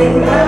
Hallelujah.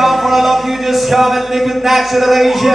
Wanna say welcome for all of you just come and make it acceleration.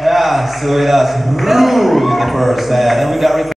Yeah, so it rule in the first set. And we got